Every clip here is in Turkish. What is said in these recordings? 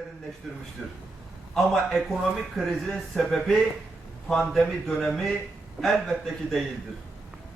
derinleştirmiştir. Ama ekonomik krizin sebebi pandemi dönemi elbette ki değildir.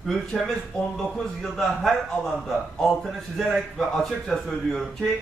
Ülkemiz 19 yılda her alanda altını çizerek ve açıkça söylüyorum ki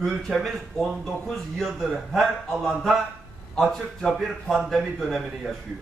ülkemiz 19 yıldır her alanda açıkça bir pandemi dönemini yaşıyor.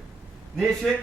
Niçin?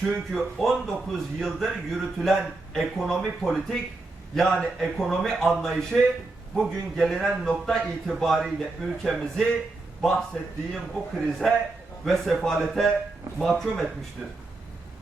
Çünkü 19 yıldır yürütülen ekonomi politik yani ekonomi anlayışı bugün gelinen nokta itibariyle ülkemizi bahsettiğim bu krize ve sefalete mahkum etmiştir.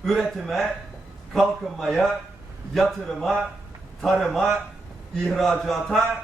Üretime, kalkınmaya, yatırıma, tarıma, ihracata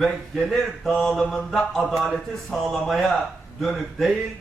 ve gelir dağılımında adaleti sağlamaya dönük değil,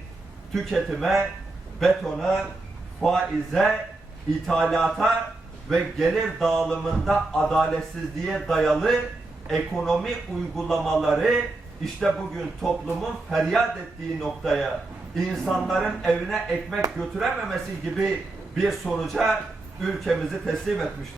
tüketime, betona, faize, ithalata ve gelir dağılımında adaletsizliğe dayalı ekonomi uygulamaları işte bugün toplumun feryat ettiği noktaya insanların evine ekmek götürememesi gibi bir sonuca ülkemizi teslim etmiştir.